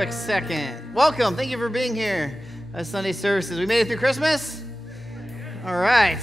quick second. Welcome. Thank you for being here at Sunday services. We made it through Christmas? All right.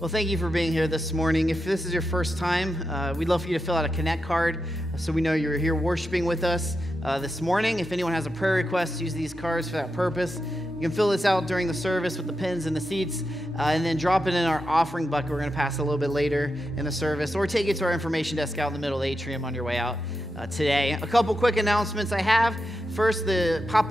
Well, thank you for being here this morning. If this is your first time, uh, we'd love for you to fill out a Connect card so we know you're here worshiping with us uh, this morning. If anyone has a prayer request, use these cards for that purpose. You can fill this out during the service with the pins and the seats, uh, and then drop it in our offering bucket. We're going to pass a little bit later in the service, or take it to our information desk out in the middle of the atrium on your way out uh, today. A couple quick announcements I have. First, the pop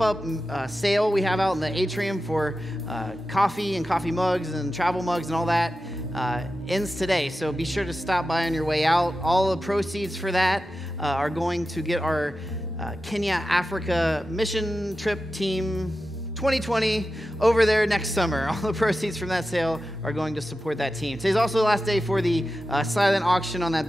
up uh, sale we have out in the atrium for uh, coffee and coffee mugs and travel mugs and all that uh, ends today. So be sure to stop by on your way out. All the proceeds for that uh, are going to get our uh, Kenya Africa mission trip team 2020 over there next summer. All the proceeds from that sale are going to support that team. Today's also the last day for the uh, silent auction on that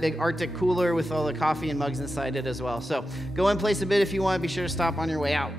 big Arctic cooler with all the coffee and mugs inside it as well. So go and place a bid if you want. Be sure to stop on your way out.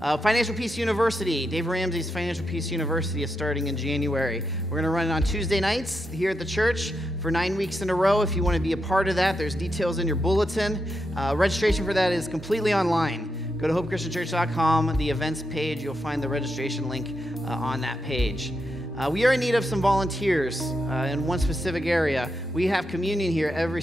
Uh, Financial Peace University, Dave Ramsey's Financial Peace University is starting in January. We're going to run it on Tuesday nights here at the church for nine weeks in a row. If you want to be a part of that, there's details in your bulletin. Uh, registration for that is completely online. Go to hopechristianchurch.com, the events page, you'll find the registration link uh, on that page. Uh, we are in need of some volunteers uh, in one specific area. We have communion here every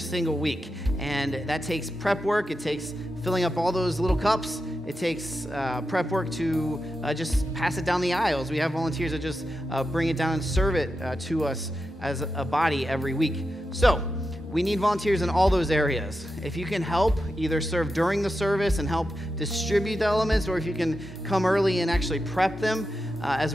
single week, and that takes prep work. It takes filling up all those little cups. It takes uh, prep work to uh, just pass it down the aisles. We have volunteers that just uh, bring it down and serve it uh, to us as a body every week. So, we need volunteers in all those areas. If you can help, either serve during the service and help distribute the elements, or if you can come early and actually prep them uh, as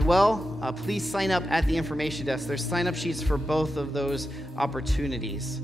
well, uh, please sign up at the information desk. There's sign up sheets for both of those opportunities.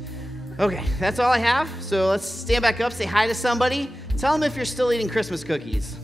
Okay, that's all I have. So let's stand back up, say hi to somebody, tell them if you're still eating Christmas cookies.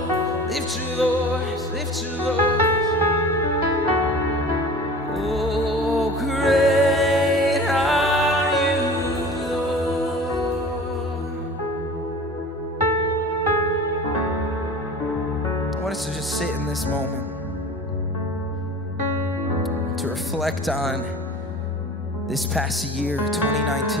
Reflect on this past year, 2019,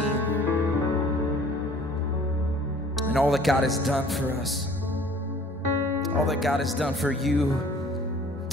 and all that God has done for us, all that God has done for you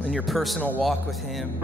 in your personal walk with Him,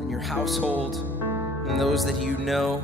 in your household, and those that you know.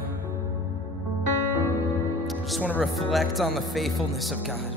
I just want to reflect on the faithfulness of God. God,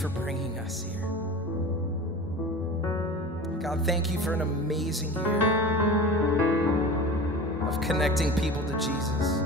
for bringing us here. God, thank you for an amazing year of connecting people to Jesus.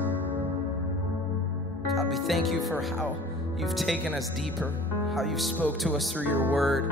God, we thank you for how you've taken us deeper, how you've spoke to us through your word.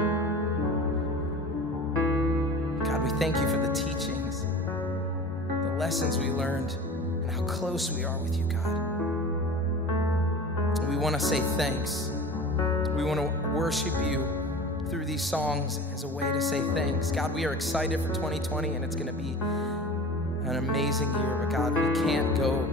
God, we thank you for the teachings, the lessons we learned, and how close we are with you, God. And we want to say thanks. We want to worship you through these songs as a way to say thanks. God, we are excited for 2020 and it's going to be an amazing year, but God, we can't go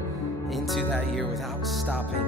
into that year without stopping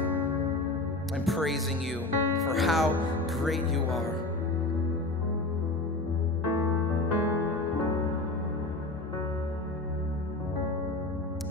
and praising you for how great you are.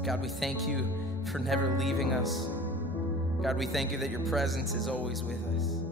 God, we thank you for never leaving us. God, we thank you that your presence is always with us.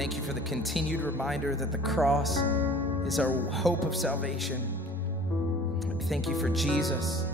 Thank you for the continued reminder that the cross is our hope of salvation. Thank you for Jesus.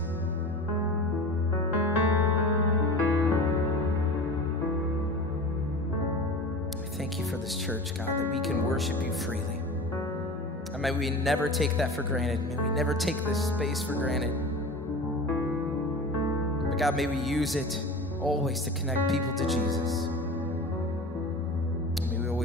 Thank you for this church, God, that we can worship you freely. And may we never take that for granted. May we never take this space for granted. But God, may we use it always to connect people to Jesus.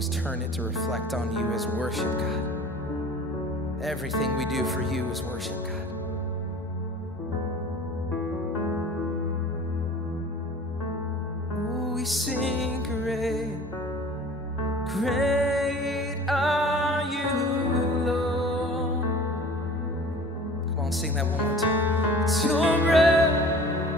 Always turn it to reflect on you as worship, God. Everything we do for you is worship, God.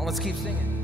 On, let's keep singing.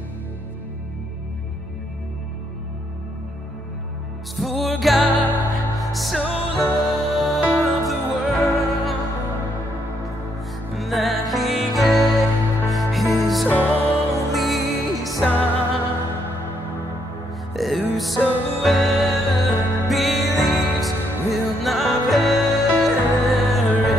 For God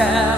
has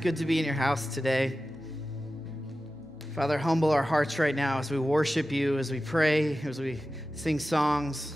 good to be in your house today. Father, humble our hearts right now as we worship you, as we pray, as we sing songs,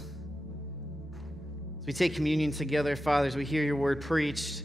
as we take communion together, Father, as we hear your word preached.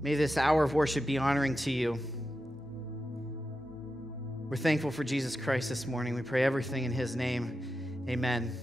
May this hour of worship be honoring to you. We're thankful for Jesus Christ this morning. We pray everything in his name. Amen.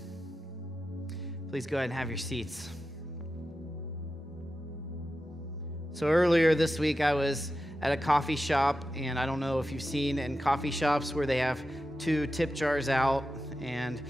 Please go ahead and have your seats. So earlier this week, I was at a coffee shop, and I don't know if you've seen in coffee shops where they have two tip jars out, and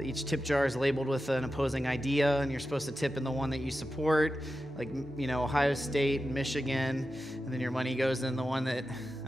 each tip jar is labeled with an opposing idea, and you're supposed to tip in the one that you support, like you know Ohio State and Michigan, and then your money goes in the one that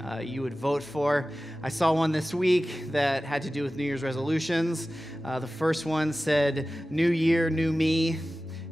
uh, you would vote for. I saw one this week that had to do with New Year's resolutions. Uh, the first one said "New Year, New Me,"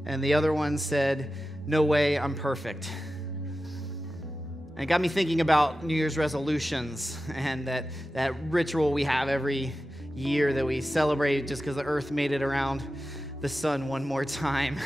and the other one said "No way, I'm perfect." And it got me thinking about New Year's resolutions and that, that ritual we have every year that we celebrate just because the earth made it around the sun one more time.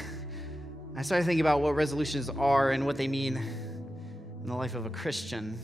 I started thinking about what resolutions are and what they mean in the life of a Christian.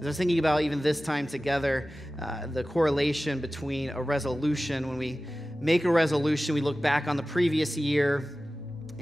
As I was thinking about even this time together, uh, the correlation between a resolution, when we make a resolution, we look back on the previous year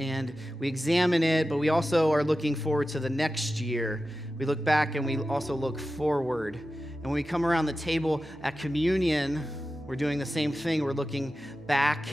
and we examine it, but we also are looking forward to the next year. We look back and we also look forward. And when we come around the table at communion, we're doing the same thing. We're looking back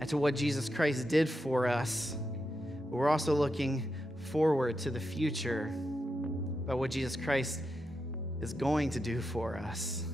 at to what Jesus Christ did for us. But we're also looking forward to the future about what Jesus Christ is going to do for us.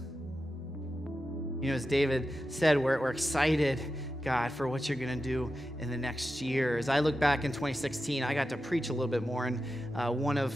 You know, as David said, we're, we're excited, God, for what you're going to do in the next year. As I look back in 2016, I got to preach a little bit more, and uh, one of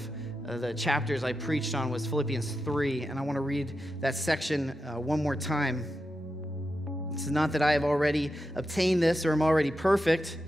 uh, the chapters I preached on was Philippians 3, and I want to read that section uh, one more time. It's not that I have already obtained this or I'm already perfect,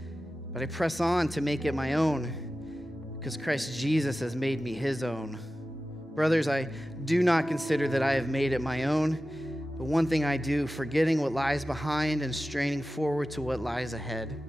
but I press on to make it my own because Christ Jesus has made me his own. Brothers, I do not consider that I have made it my own, but one thing I do, forgetting what lies behind and straining forward to what lies ahead.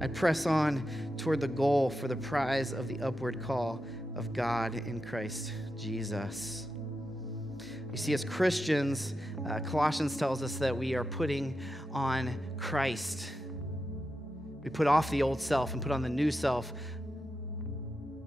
I press on toward the goal for the prize of the upward call of God in Christ Jesus. You see, as Christians, uh, Colossians tells us that we are putting on Christ. We put off the old self and put on the new self,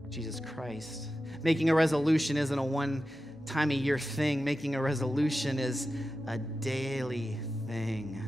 Jesus Christ. Making a resolution isn't a one time of year thing, making a resolution is a daily thing.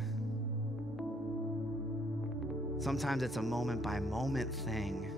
Sometimes it's a moment by moment thing.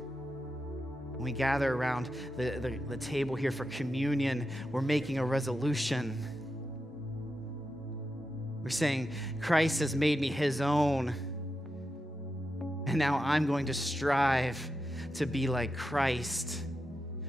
When we gather around the, the, the, table here for communion, we're making a resolution. We're saying, Christ has made me his own. And now I'm going to strive to be like Christ.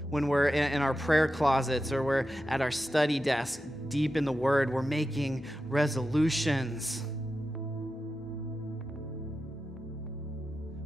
When we're in, our prayer closets or we're at our study desk, deep in the Word, we're making resolutions.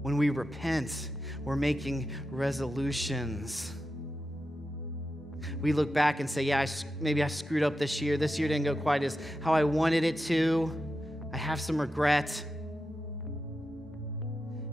When we repent, we're making resolutions. We look back and say, Yeah, I, maybe I screwed up this year. This year didn't go quite as how I wanted it to. I have some regret.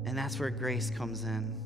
And that's where grace comes in.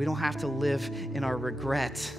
We don't have to live in our regret.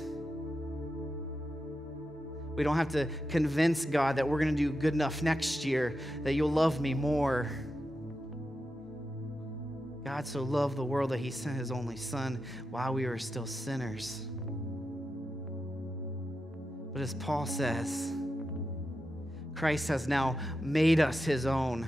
We don't have to convince God that we're going to do good enough next year, that you'll love me more. God so loved the world that he sent his only son while we were still sinners. But as Paul says, Christ has now made us his own.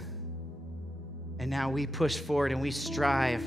And now we push forward and we strive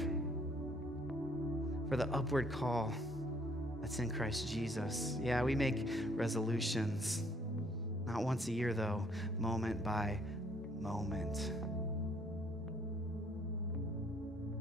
for the upward call that's in Christ Jesus. Yeah, we make resolutions. Not once a year, though, moment by moment.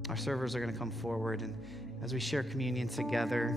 Our servers are going to come forward, and as we share communion together,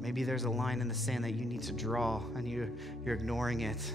maybe there's a line in the sand that you need to draw and you, you're ignoring it.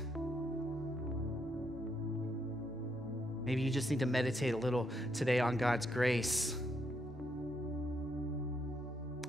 Maybe you just need to meditate a little today on God's grace.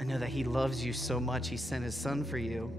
And know that He loves you so much, He sent His Son for you.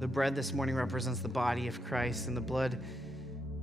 The bread this morning represents the body of Christ, and the blood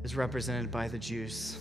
is represented by the juice.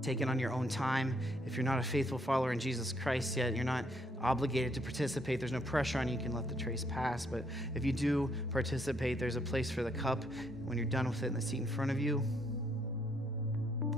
Take it on your own time. If you're not a faithful follower in Jesus Christ yet, you're not obligated to participate. There's no pressure on you. You can let the trace pass. But if you do participate, there's a place for the cup when you're done with it in the seat in front of you.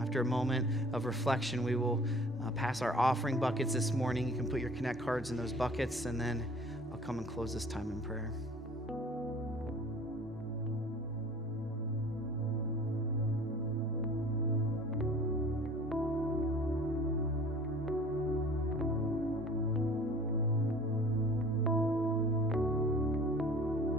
After a moment of reflection, we will uh, pass our offering buckets this morning. You can put your Connect cards in those buckets, and then I'll come and close this time in prayer.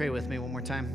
Pray with me one more time.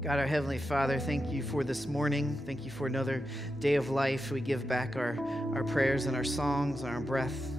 God, our Heavenly Father, thank you for this morning. Thank you for another day of life. We give back our, our prayers and our songs and our breath.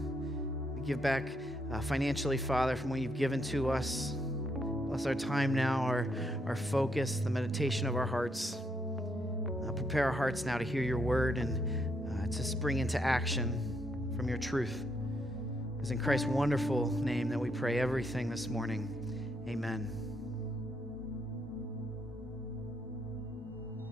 We give back uh, financially, Father, from what you've given to us. Bless our time now, our, our focus, the meditation of our hearts. Uh, prepare our hearts now to hear your word and uh, to spring into action from your truth. It's in Christ's wonderful name that we pray everything this morning. Amen.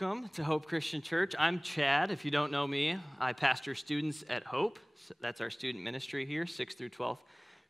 Welcome to Hope Christian Church. I'm Chad. If you don't know me, I pastor students at Hope. So That's our student ministry here, 6th through 12th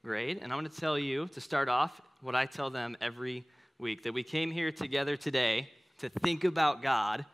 grade. And I'm going to tell you to start off what I tell them every week that we came here together today to think about God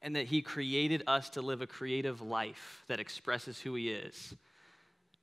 and that He created us to live a creative life that expresses who He is.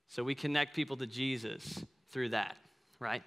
So we connect people to Jesus through that, right?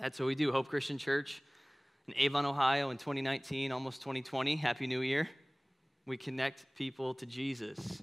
That's what we do. Hope Christian Church in Avon, Ohio in 2019, almost 2020. Happy New Year. We connect people to Jesus.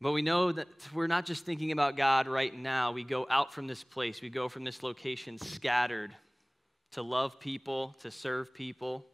But we know that we're not just thinking about God right now. We go out from this place, we go from this location scattered to love people, to serve people,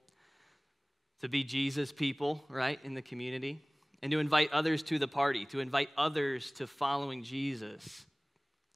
to be Jesus people, right, in the community, and to invite others to the party, to invite others to following Jesus,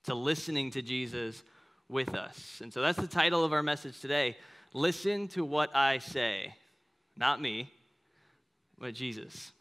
to listening to Jesus with us. And so that's the title of our message today Listen to what I say. Not me, but Jesus.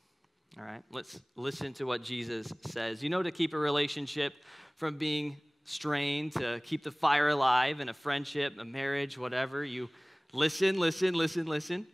All right, let's listen to what Jesus says. You know, to keep a relationship from being strained, to keep the fire alive in a friendship, a marriage, whatever, you listen, listen, listen, listen,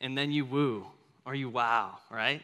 and then you woo or you wow, right?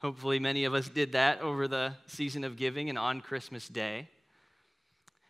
Hopefully, many of us did that over the season of giving and on Christmas Day.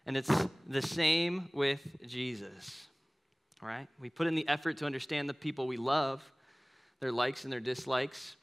And it's the same with Jesus. All right? We put in the effort to understand the people we love, their likes and their dislikes,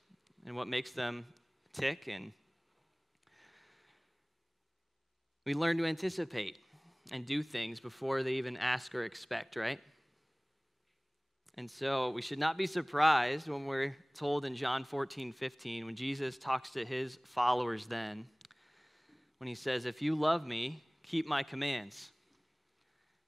and what makes them tick. And we learn to anticipate and do things before they even ask or expect, right? And so we should not be surprised when we're told in John 14, 15, when Jesus talks to his followers then, when he says, If you love me, keep my commands.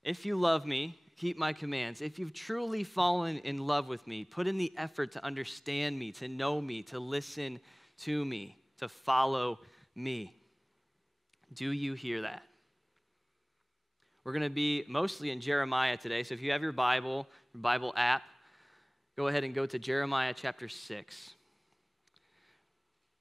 If you love me, keep my commands. If you've truly fallen in love with me, put in the effort to understand me, to know me, to listen to me, to follow me. Do you hear that? We're going to be mostly in Jeremiah today. So if you have your Bible, your Bible app, go ahead and go to Jeremiah chapter 6.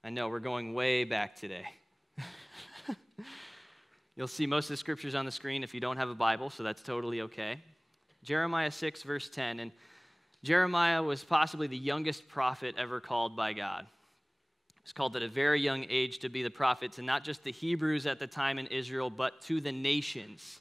I know we're going way back today. You'll see most of the scriptures on the screen if you don't have a Bible, so that's totally okay. Jeremiah 6, verse 10. And Jeremiah was possibly the youngest prophet ever called by God. He was called at a very young age to be the prophet to not just the Hebrews at the time in Israel, but to the nations,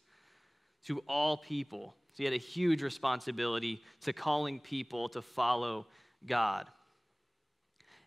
to all people. So he had a huge responsibility to calling people to follow God.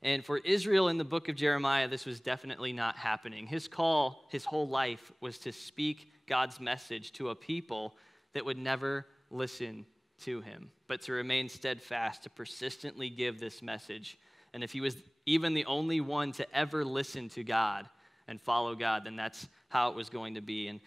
And for Israel in the book of Jeremiah, this was definitely not happening. His call, his whole life, was to speak God's message to a people that would never listen to him, but to remain steadfast, to persistently give this message. And if he was even the only one to ever listen to God and follow God, then that's how it was going to be. And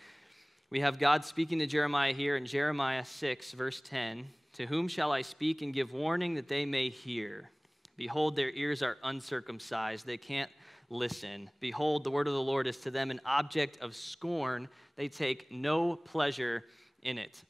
we have God speaking to Jeremiah here in Jeremiah 6, verse 10 To whom shall I speak and give warning that they may hear? Behold, their ears are uncircumcised, they can't listen. Behold, the word of the Lord is to them an object of scorn, they take no pleasure in it.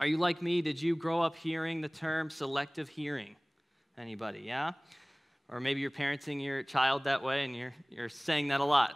Are you like me? Did you grow up hearing the term selective hearing? Anybody, yeah? Or maybe you're parenting your child that way and you're, you're saying that a lot.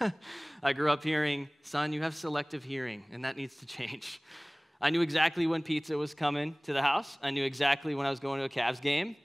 I grew up hearing, son, you have selective hearing, and that needs to change. I knew exactly when pizza was coming to the house. I knew exactly when I was going to a Cavs game.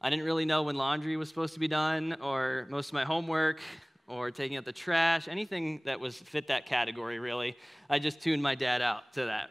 I didn't really know when laundry was supposed to be done, or most of my homework, or taking out the trash, anything that was fit that category, really. I just tuned my dad out to that.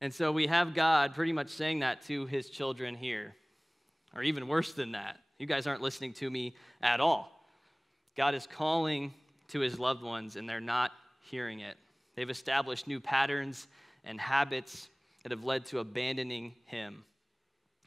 And so we have God pretty much saying that to his children here. Or even worse than that, you guys aren't listening to me at all. God is calling to his loved ones and they're not hearing it. They've established new patterns and habits that have led to abandoning him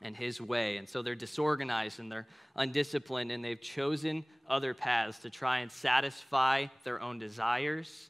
and his way. And so they're disorganized and they're undisciplined and they've chosen other paths to try and satisfy their own desires,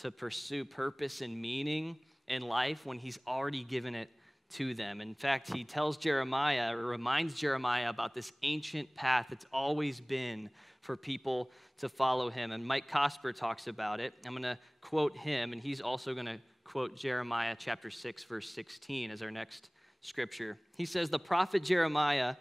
to pursue purpose and meaning in life when he's already given it to them. In fact, he tells Jeremiah, or reminds Jeremiah about this ancient path that's always been for people to follow him. And Mike Cosper talks about it. I'm going to quote him, and he's also going to quote Jeremiah chapter 6, verse 16 as our next scripture. He says, The prophet Jeremiah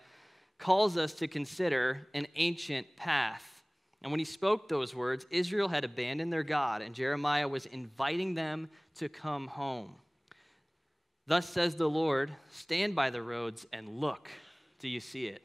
calls us to consider an ancient path. And when he spoke those words, Israel had abandoned their God, and Jeremiah was inviting them to come home. Thus says the Lord Stand by the roads and look. Do you see it?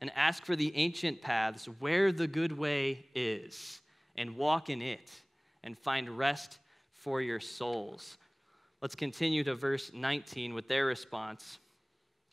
And ask for the ancient paths where the good way is, and walk in it, and find rest for your souls. Let's continue to verse 19 with their response.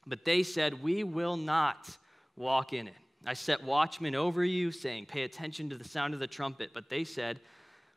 But they said, We will not walk in it. I set watchmen over you, saying, Pay attention to the sound of the trumpet. But they said,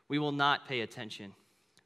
We will not pay attention.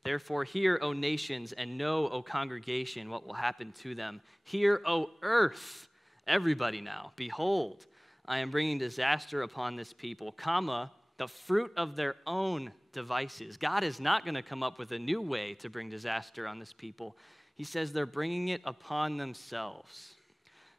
Therefore, hear, O nations, and know, O congregation, what will happen to them. Hear, O earth, everybody now. Behold, I am bringing disaster upon this people, comma, the fruit of their own devices. God is not going to come up with a new way to bring disaster on this people. He says they're bringing it upon themselves.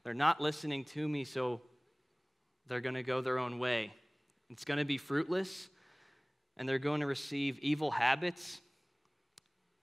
They're not listening to me, so they're going to go their own way. It's going to be fruitless, and they're going to receive evil habits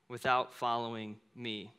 without following me.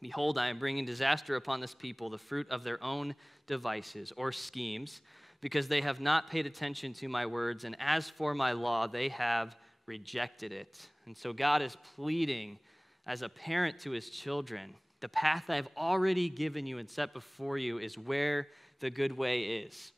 Behold, I am bringing disaster upon this people, the fruit of their own devices or schemes, because they have not paid attention to my words, and as for my law, they have rejected it. And so God is pleading as a parent to his children the path I've already given you and set before you is where the good way is.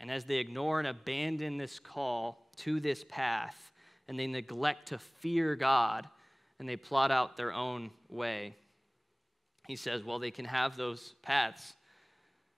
And as they ignore and abandon this call to this path, and they neglect to fear God, and they plot out their own way. He says, well, they can have those paths,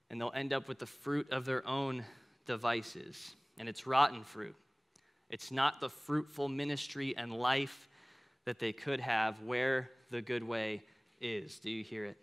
and they'll end up with the fruit of their own devices, and it's rotten fruit. It's not the fruitful ministry and life that they could have where the good way is. Do you hear it?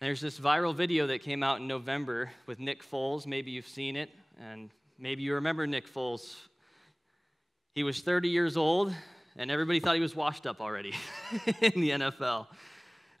There's this viral video that came out in November with Nick Foles. Maybe you've seen it, and maybe you remember Nick Foles. He was 30 years old, and everybody thought he was washed up already in the NFL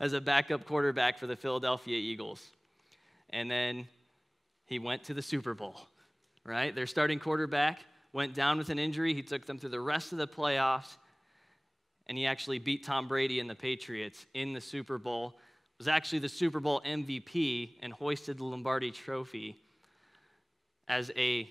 as a backup quarterback for the Philadelphia Eagles. And then he went to the Super Bowl, right? Their starting quarterback went down with an injury. He took them through the rest of the playoffs, and he actually beat Tom Brady and the Patriots in the Super Bowl. Was actually the Super Bowl MVP and hoisted the Lombardi Trophy as a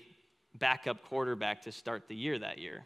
backup quarterback to start the year that year.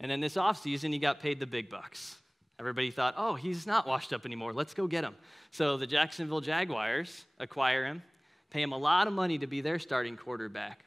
And then this offseason, he got paid the big bucks. Everybody thought, oh, he's not washed up anymore. Let's go get him. So the Jacksonville Jaguars acquire him, pay him a lot of money to be their starting quarterback.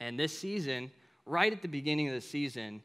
And this season, right at the beginning of the season,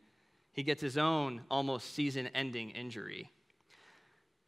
he gets his own almost season ending injury.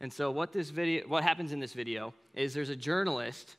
And so what this video what happens in this video is there's a journalist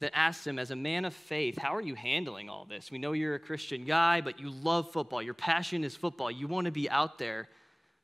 that asks him, as a man of faith, how are you handling all this? We know you're a Christian guy, but you love football. Your passion is football. You want to be out there,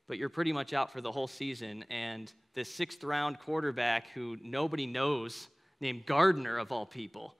but you're pretty much out for the whole season. And this sixth round quarterback who nobody knows, named Gardner of all people,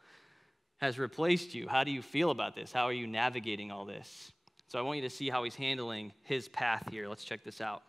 has replaced you. How do you feel about this? How are you navigating all this? So I want you to see how he's handling his path here. Let's check this out.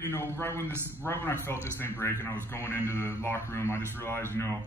You know, right when this, right when I felt this thing break and I was going into the locker room, I just realized, you know,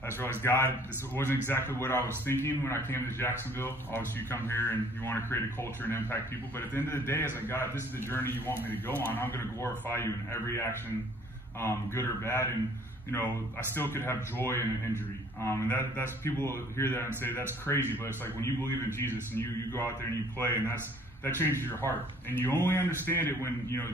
I just realized, God, this wasn't exactly what I was thinking when I came to Jacksonville. Obviously, you come here and you want to create a culture and impact people. But at the end of the day, as I was like, God, this is the journey you want me to go on. I'm going to glorify you in every action, um, good or bad. And, you know, I still could have joy in an injury. Um, and that, that's people hear that and say, that's crazy. But it's like when you believe in Jesus and you, you go out there and you play, and that's that changes your heart. And you only understand it when, you know,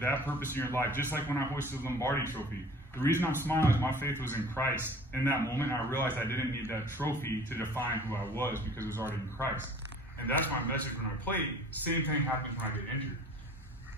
that purpose in your life, just like when I hoisted the Lombardi trophy. The reason I'm smiling is my faith was in Christ. In that moment, I realized I didn't need that trophy to define who I was because it was already in Christ. And that's my message when I play. Same thing happens when I get injured.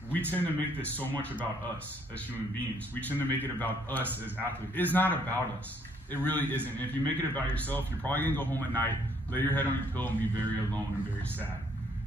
We tend to make this so much about us as human beings. We tend to make it about us as athletes. It's not about us. It really isn't. If you make it about yourself, you're probably going to go home at night, lay your head on your pillow, and be very alone and very sad.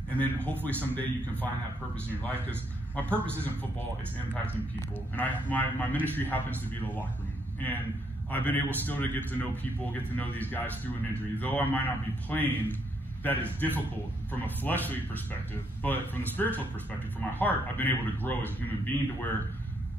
And then hopefully someday you can find that purpose in your life because my purpose isn't football, it's impacting people. And I, my, my ministry happens to be the locker room. And I've been able still to get to know people, get to know these guys through an injury. Though I might not be playing, that is difficult from a fleshly perspective, but from the spiritual perspective, from my heart, I've been able to grow as a human being to where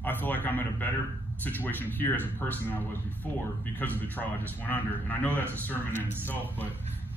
I feel like I'm in a better situation here as a person than I was before because of the trial I just went under. And I know that's a sermon in itself, but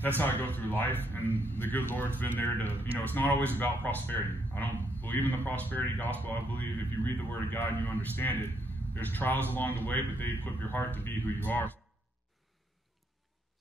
that's how I go through life. And the good Lord's been there to, you know, it's not always about prosperity. I don't believe in the prosperity gospel. I believe if you read the Word of God and you understand it, there's trials along the way, but they equip your heart to be who you are.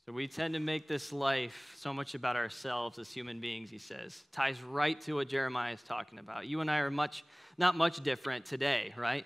So we tend to make this life so much about ourselves as human beings, he says. Ties right to what Jeremiah is talking about. You and I are much, not much different today, right?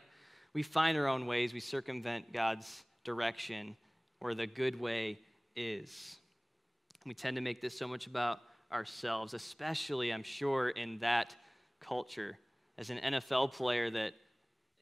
We find our own ways, we circumvent God's direction where the good way is. We tend to make this so much about ourselves, especially, I'm sure, in that culture. As an NFL player that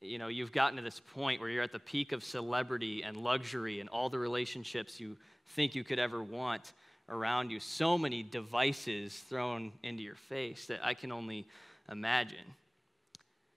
you know you've gotten to this point where you're at the peak of celebrity and luxury and all the relationships you think you could ever want around you so many devices thrown into your face that i can only imagine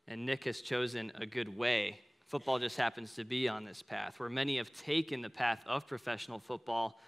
and nick has chosen a good way football just happens to be on this path where many have taken the path of professional football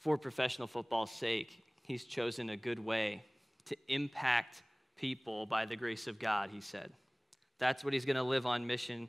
for professional football's sake he's chosen a good way to impact people by the grace of god he said that's what he's going to live on mission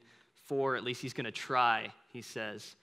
for. At least he's going to try, he says,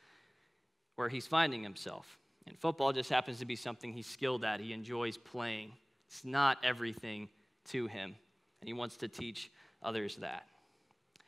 where he's finding himself. And football just happens to be something he's skilled at. He enjoys playing. It's not everything to him. And he wants to teach others that.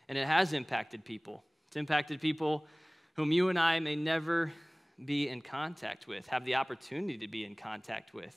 And it has impacted people. It's impacted people whom you and I may never be in contact with, have the opportunity to be in contact with.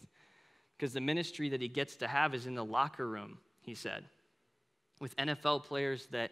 Because the ministry that he gets to have is in the locker room, he said with NFL players that,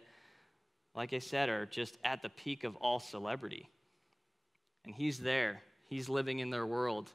like I said, are just at the peak of all celebrity. And he's there, he's living in their world,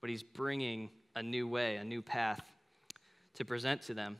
but he's bringing a new way, a new path to present to them.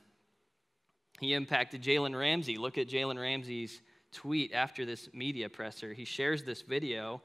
He impacted Jalen Ramsey. Look at Jalen Ramsey's tweet after this media presser. He shares this video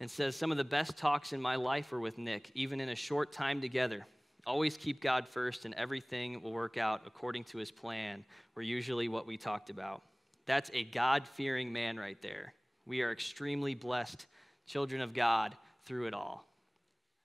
and says, Some of the best talks in my life were with Nick, even in a short time together. Always keep God first, and everything will work out according to his plan, were usually what we talked about. That's a God fearing man right there. We are extremely blessed children of God through it all.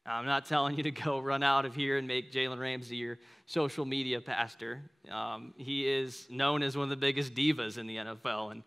I'm not telling you to go run out of here and make Jalen Ramsey your social media pastor. Um, he is known as one of the biggest divas in the NFL and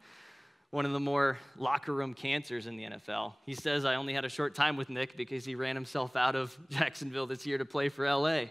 one of the more locker room cancers in the NFL. He says, I only had a short time with Nick because he ran himself out of Jacksonville this year to play for LA.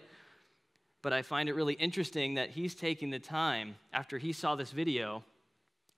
But I find it really interesting that he's taking the time after he saw this video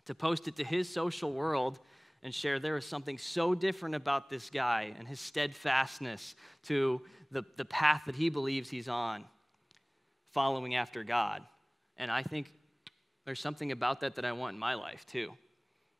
to post it to his social world and share there is something so different about this guy and his steadfastness to the, the path that he believes he's on, following after God. And I think there's something about that that I want in my life too.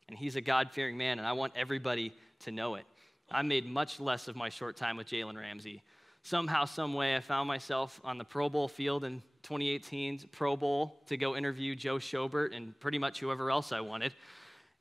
And he's a God fearing man, and I want everybody to know it. I made much less of my short time with Jalen Ramsey. Somehow, some way, I found myself on the Pro Bowl field in 2018's Pro Bowl to go interview Joe Schobert and pretty much whoever else I wanted.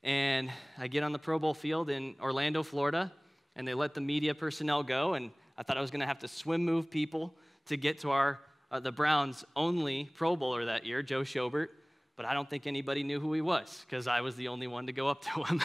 And I get on the Pro Bowl field in Orlando, Florida, and they let the media personnel go. And I thought I was going to have to swim move people to get to our uh, the Browns' only Pro Bowler that year, Joe Schobert but I don't think anybody knew who he was because I was the only one to go up to him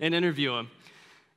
and interview him.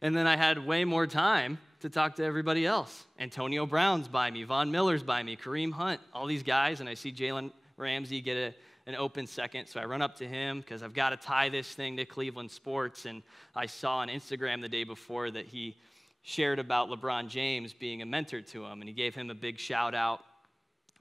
And then I had way more time to talk to everybody else. Antonio Brown's by me, Von Miller's by me, Kareem Hunt, all these guys, and I see Jalen Ramsey get a, an open second. So I run up to him because I've got to tie this thing to Cleveland sports. And I saw on Instagram the day before that he shared about LeBron James being a mentor to him, and he gave him a big shout out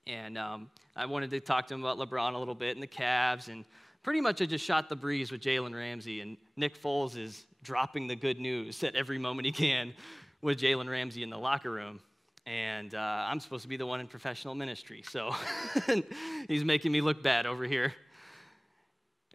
and um, I wanted to talk to him about LeBron a little bit and the Cavs. And pretty much I just shot the breeze with Jalen Ramsey. And Nick Foles is dropping the good news at every moment he can with Jalen Ramsey in the locker room. And uh, I'm supposed to be the one in professional ministry. So he's making me look bad over here.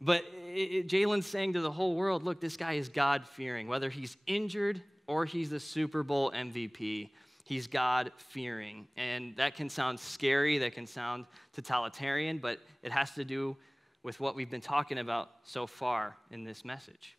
But Jalen's saying to the whole world look, this guy is God fearing. Whether he's injured or he's the Super Bowl MVP, He's God fearing. And that can sound scary, that can sound totalitarian, but it has to do with what we've been talking about so far in this message.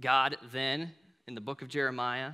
God, then, in the book of Jeremiah,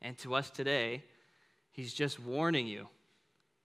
and to us today, He's just warning you.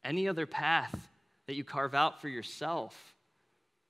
Any other path that you carve out for yourself,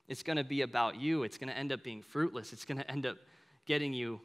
it's going to be about you. It's going to end up being fruitless. It's going to end up getting you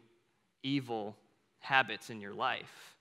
evil habits in your life.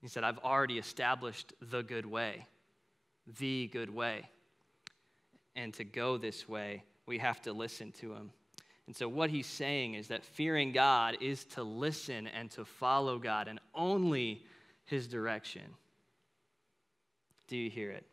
He said, I've already established the good way, the good way. And to go this way, we have to listen to him. And so, what he's saying is that fearing God is to listen and to follow God and only his direction. Do you hear it?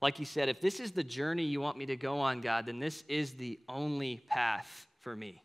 Like he said, if this is the journey you want me to go on, God, then this is the only path for me.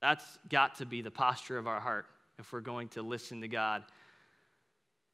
That's got to be the posture of our heart if we're going to listen to God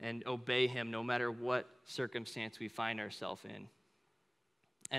and obey him no matter what circumstance we find ourselves in,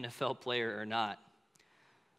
NFL player or not.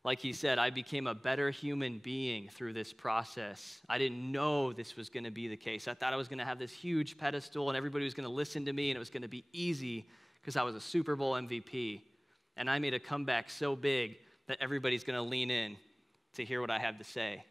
Like he said, I became a better human being through this process. I didn't know this was going to be the case. I thought I was going to have this huge pedestal and everybody was going to listen to me and it was going to be easy because I was a Super Bowl MVP. And I made a comeback so big that everybody's going to lean in to hear what I have to say.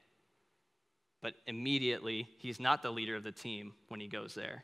But immediately, he's not the leader of the team when he goes there.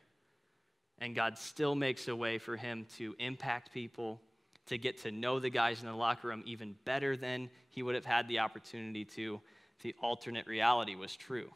And God still makes a way for him to impact people, to get to know the guys in the locker room even better than he would have had the opportunity to if the alternate reality was true.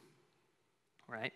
Right?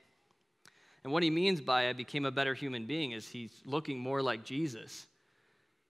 And what he means by I became a better human being is he's looking more like Jesus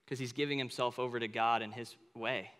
because he's giving himself over to God in his way.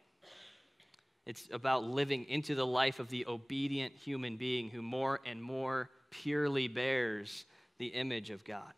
It's about living into the life of the obedient human being who more and more purely bears the image of God.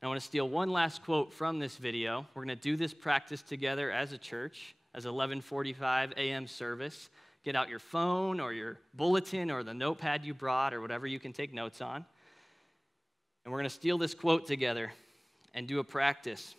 And I want to steal one last quote from this video. We're going to do this practice together as a church, as 11:45 a.m. service. Get out your phone or your bulletin or the notepad you brought or whatever you can take notes on. And we're going to steal this quote together and do a practice.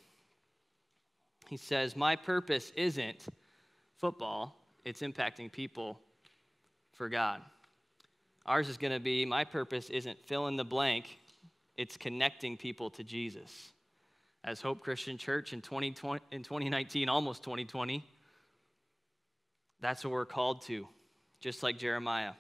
He says, "My purpose isn't football, it's impacting people for God. Ours is going to be my purpose isn't fill in the blank, it's connecting people to Jesus. As Hope Christian Church in, 2020, in 2019, almost 2020, that's what we're called to, just like Jeremiah,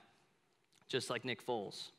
just like Nick Foles.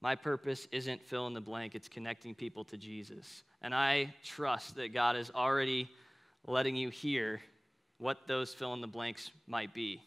My purpose isn't fill in the blank, it's connecting people to Jesus. And I trust that God is already letting you hear what those fill in the blanks might be.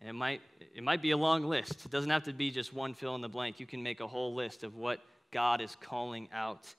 And it might, it might be a long list. It doesn't have to be just one fill in the blank. You can make a whole list of what God is calling out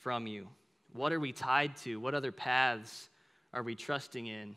from you. What are we tied to? What other paths are we trusting in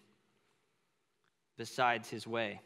besides His way?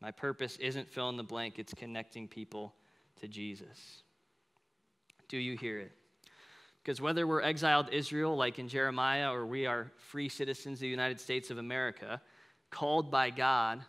My purpose isn't fill in the blank, it's connecting people to Jesus. Do you hear it? Because whether we're exiled Israel, like in Jeremiah, or we are free citizens of the United States of America, called by God,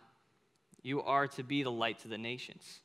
you are to be the light to the nations.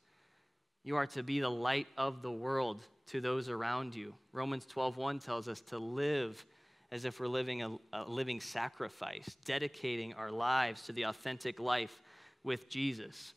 You are to be the light of the world to those around you. Romans 12:1 tells us to live as if we're living a, a living sacrifice, dedicating our lives to the authentic life with Jesus.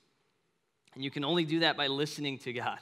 And you can only do that by listening to God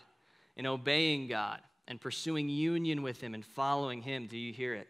and obeying God and pursuing union with Him and following Him. Do you hear it?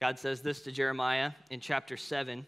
God says this to Jeremiah in chapter 7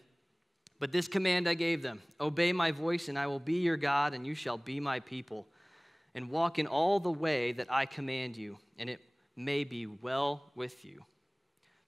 But this command I gave them Obey my voice, and I will be your God, and you shall be my people, and walk in all the way that I command you, and it may be well with you.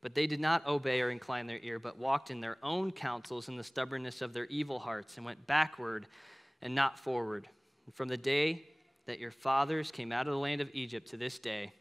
But they did not obey or incline their ear, but walked in their own counsels in the stubbornness of their evil hearts, and went backward and not forward. And from the day that your fathers came out of the land of Egypt to this day,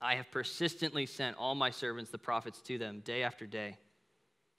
I have persistently sent all my servants, the prophets, to them day after day.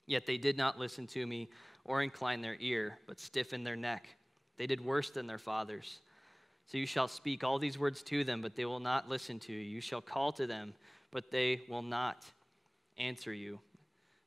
Yet they did not listen to me or incline their ear, but stiffened their neck. They did worse than their fathers. So you shall speak all these words to them, but they will not listen to you. You shall call to them, but they will not answer you.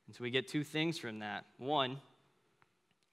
And so we get two things from that. One,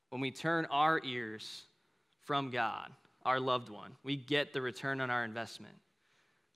when we turn our ears from God, our loved one. We get the return on our investment.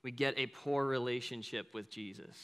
We get a poor relationship with Jesus.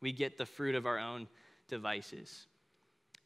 We get the fruit of our own devices.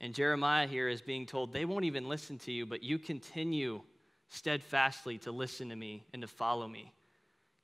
And Jeremiah here is being told they won't even listen to you, but you continue steadfastly to listen to me and to follow me.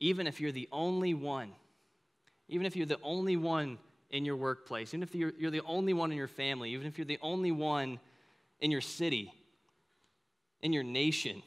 Even if you're the only one, even if you're the only one in your workplace, even if you're, you're the only one in your family, even if you're the only one in your city, in your nation,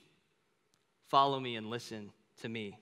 Follow me and listen to me.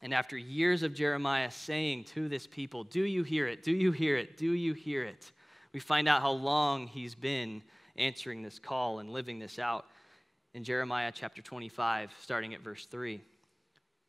And after years of Jeremiah saying to this people, Do you hear it? Do you hear it? Do you hear it? We find out how long he's been answering this call and living this out in Jeremiah chapter 25, starting at verse 3.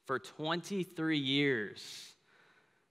For 23 years,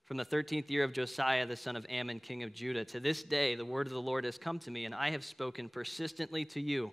from the 13th year of Josiah, the son of Amon, king of Judah, to this day, the word of the Lord has come to me, and I have spoken persistently to you,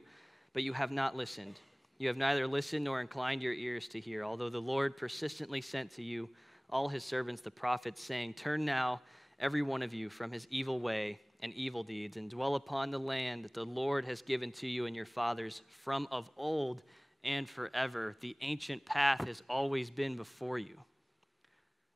but you have not listened. You have neither listened nor inclined your ears to hear, although the Lord persistently sent to you all his servants, the prophets, saying, Turn now, every one of you, from his evil way and evil deeds, and dwell upon the land that the Lord has given to you and your fathers from of old and forever. The ancient path has always been before you.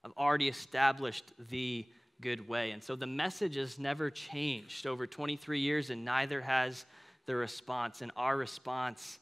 I've already established the good way. And so the message has never changed over 23 years, and neither has the response. And our response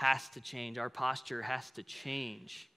has to change, our posture has to change,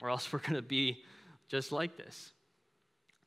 or else we're going to be just like this.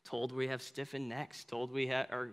Told we have stiffened necks, told we ha- are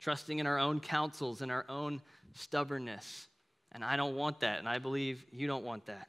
trusting in our own counsels and our own stubbornness. And I don't want that, and I believe you don't want that.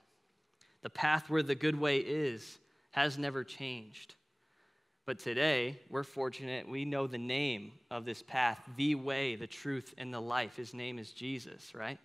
The path where the good way is has never changed. But today, we're fortunate we know the name of this path, the way, the truth, and the life. His name is Jesus, right?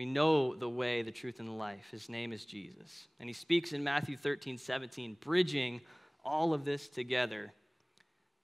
We know the way, the truth, and the life. His name is Jesus. And he speaks in Matthew 13, 17, bridging all of this together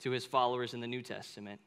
to his followers in the New Testament.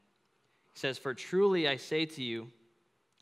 He says, For truly I say to you,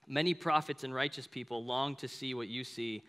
many prophets and righteous people long to see what you see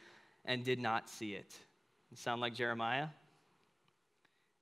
and did not see it. Sound like Jeremiah?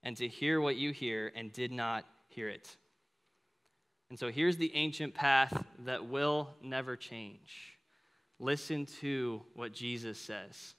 And to hear what you hear and did not hear it. And so here's the ancient path that will never change. Listen to what Jesus says.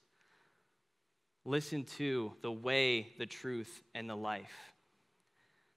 Listen to the way, the truth, and the life.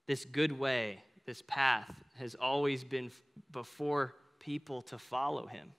This good way, this path, has always been before people to follow him.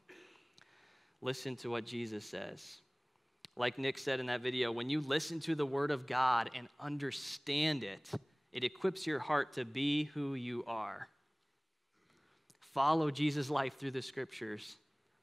Listen to what Jesus says. Like Nick said in that video, when you listen to the word of God and understand it, it equips your heart to be who you are. Follow Jesus' life through the scriptures.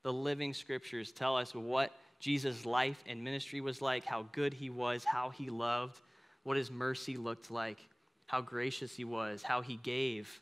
The living scriptures tell us what Jesus' life and ministry was like, how good he was, how he loved, what his mercy looked like, how gracious he was, how he gave,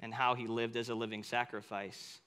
and how he lived as a living sacrifice.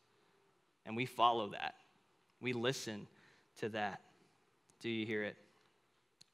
And we follow that. We listen to that. Do you hear it?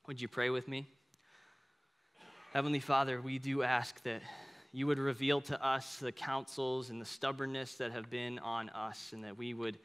Would you pray with me? Heavenly Father, we do ask that you would reveal to us the counsels and the stubbornness that have been on us, and that we would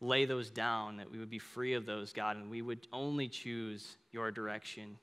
lay those down, that we would be free of those, God, and we would only choose your direction.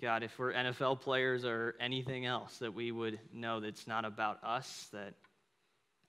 God, if we're NFL players or anything else, that we would know that it's not about us, that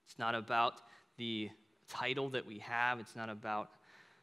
it's not about the title that we have, it's not about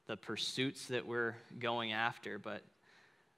the pursuits that we're going after, but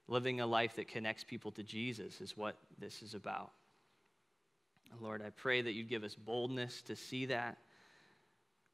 living a life that connects people to Jesus is what this is about. Lord, I pray that you'd give us boldness to see that.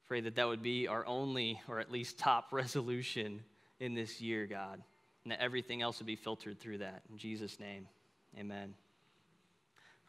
Pray that that would be our only, or at least top resolution in this year, God, and that everything else would be filtered through that. In Jesus' name, amen.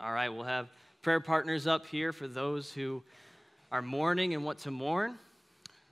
All right, we'll have prayer partners up here for those who are mourning and want to mourn,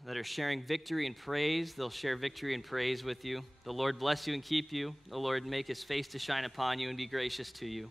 that are sharing victory and praise. They'll share victory and praise with you. The Lord bless you and keep you. The Lord make his face to shine upon you and be gracious to you.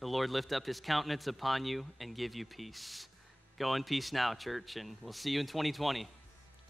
The Lord lift up his countenance upon you and give you peace. Go in peace now, church, and we'll see you in 2020.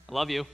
I love you.